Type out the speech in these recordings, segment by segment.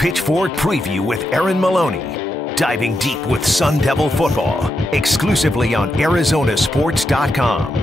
Pitchfork Preview with Aaron Maloney. Diving deep with Sun Devil football, exclusively on ArizonaSports.com.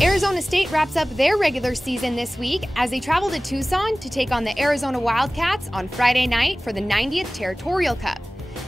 Arizona State wraps up their regular season this week as they travel to Tucson to take on the Arizona Wildcats on Friday night for the 90th Territorial Cup.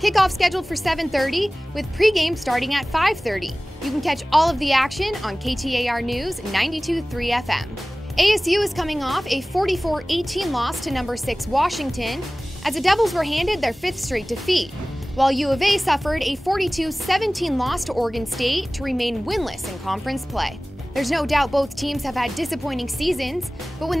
Kickoff scheduled for 7:30 with pregame starting at 5:30. You can catch all of the action on KTAR News 92.3 FM. ASU is coming off a 44-18 loss to number 6 Washington as the Devils were handed their fifth straight defeat, while U of A suffered a 42-17 loss to Oregon State to remain winless in conference play. There's no doubt both teams have had disappointing seasons, but when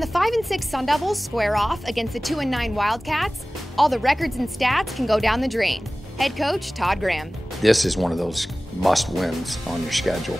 the 5 and 6 Sun Devils square off against the 2 and 9 Wildcats, all the records and stats can go down the drain. Head coach Todd Graham. This is one of those must wins on your schedule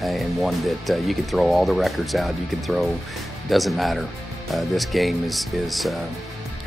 and one that uh, you can throw all the records out. You can throw, doesn't matter. Uh, this game is, is uh,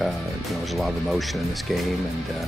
uh, you know, there's a lot of emotion in this game, and uh,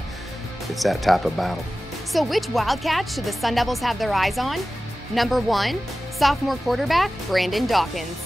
it's that type of battle. So, which Wildcats should the Sun Devils have their eyes on? Number one, sophomore quarterback Brandon Dawkins.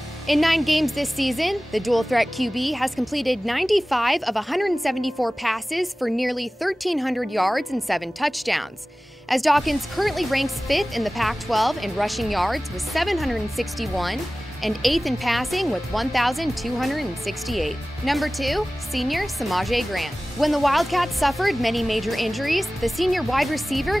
In nine games this season, the dual threat QB has completed 95 of 174 passes for nearly 1,300 yards and seven touchdowns. As Dawkins currently ranks fifth in the Pac 12 in rushing yards with 761 and eighth in passing with 1,268. Number two, senior Samajie Grant. When the Wildcats suffered many major injuries, the senior wide receiver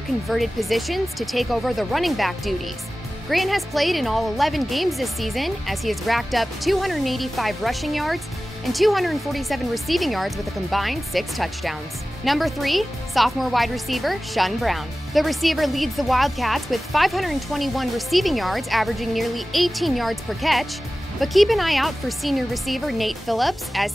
converted positions to take over the running back duties. Grant has played in all 11 games this season as he has racked up 285 rushing yards and 247 receiving yards with a combined six touchdowns. Number three, sophomore wide receiver Shun Brown. The receiver leads the Wildcats with 521 receiving yards, averaging nearly 18 yards per catch. But keep an eye out for senior receiver Nate Phillips as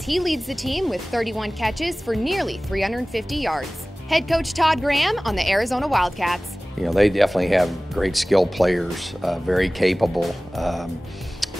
he leads the team with 31 catches for nearly 350 yards. Head coach Todd Graham on the Arizona Wildcats you know, they definitely have great skill players, uh, very capable. Um,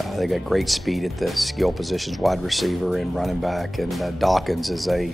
uh, they got great speed at the skill positions, wide receiver and running back. And uh, Dawkins is a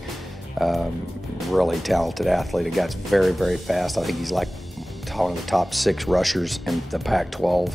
um, really talented athlete. A guy's very, very fast. I think he's like one of the top six rushers in the Pac-12.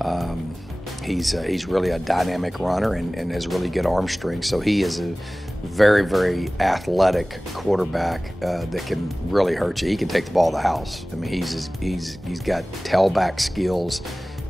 Um, he's uh, he's really a dynamic runner and, and has really good arm strength. So he is a very, very athletic quarterback uh, that can really hurt you. He can take the ball to the house. I mean, he's he's he's got tailback skills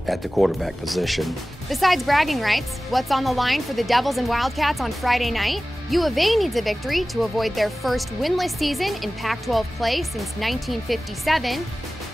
at the quarterback position. Besides bragging rights, what's on the line for the Devils and Wildcats on Friday night? U of A needs a victory to avoid their first winless season in Pac 12 play since 1957,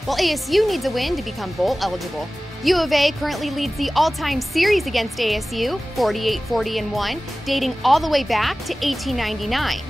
while ASU needs a win to become bowl eligible. U of A currently leads the all-time series against ASU, 48-40 1, dating all the way back to 1899.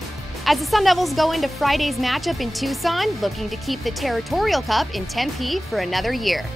As the Sun Devils go into Friday's matchup in Tucson, looking to keep the Territorial Cup in Tempe for another year.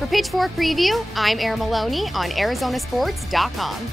For Pitchfork Preview, I'm Erin Maloney on ArizonaSports.com.